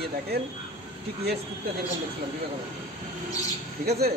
গিয়ে দেখেন ঠিক ইয়েস কুত্তা যেরকম দেখছিলাম বিবেকানন্দ ঠিক আছে?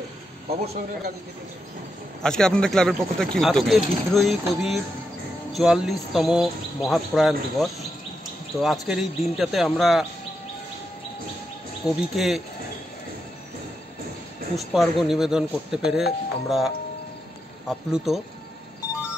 খবর সংগ্রহের কাজে আজকে আপনাদের ক্লাবের পক্ষ থেকে কি উদ্যোগ আজকে বিদ্রোহী কবির চুয়াল্লিশতম মহাপ্রয়াণ দিবস। তো আজকের এই দিনটাতে আমরা কবিকে পুষ্পার্ঘ নিবেদন করতে পেরে আমরা আপ্লুত।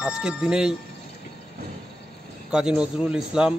আজকের দিনেই কাজী নজরুল ইসলাম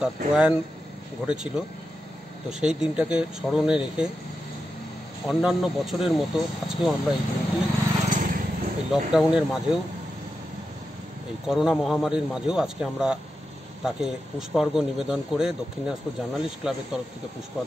তার প্রয়াণ ঘটেছিল। তো সেই দিনটাকে স্মরণে রেখে অন্যান্য বছরের মতো আজকেও আমরা এই দিনটি, এই লকডাউনের মাঝেও, এই করোনা মহামারীর মাঝেও আজকে আমরা তাকে পুষ্পার্ঘ্য নিবেদন করে দক্ষিণ দিনাজপুর জার্নালিস্ট ক্লাবের তরফ থেকে পুষ্পা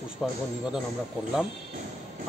পুষ্পার্ঘ্য নিবেদন আমরা করলাম।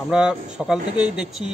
আমরা সকাল থেকেই দেখছি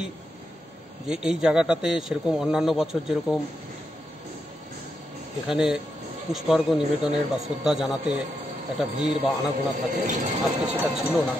যে এই জায়গাটাতে সেরকম অন্যান্য বছর যেরকম এখানে পুষ্পার্ঘ্য নিবেদনের বা শ্রদ্ধা জানাতে একটা ভিড় বা আনাগোনা থাকে। আজকে সেটা ছিল না।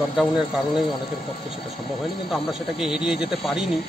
লকডাউনের কারণেই অনেকের পক্ষে সেটা সম্ভব হয়নি কিন্তু আমরা সেটাকে এড়িয়ে যেতে পারিনি।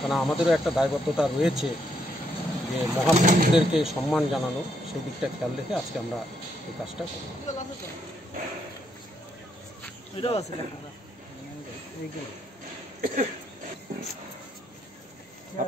কারণ আমাদেরও একটা দায়বদ্ধতা রয়েছে যে মহাপুরুষদেরকে সম্মান জানানো সেই দিকটা খেয়াল রেখে আজকে আমরা এই কাজটা করি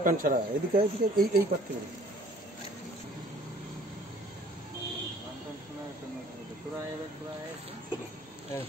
প্যান্ট ছাড়া এদিকে এদিকে এই এই করতে পারি private price. Yeah.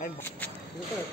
And look at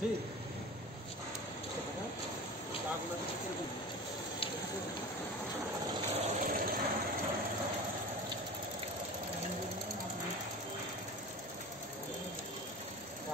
ठीक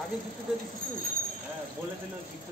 আগে দিয়ে দিচ্ছিস হ্যাঁ বলেছিল কিছু।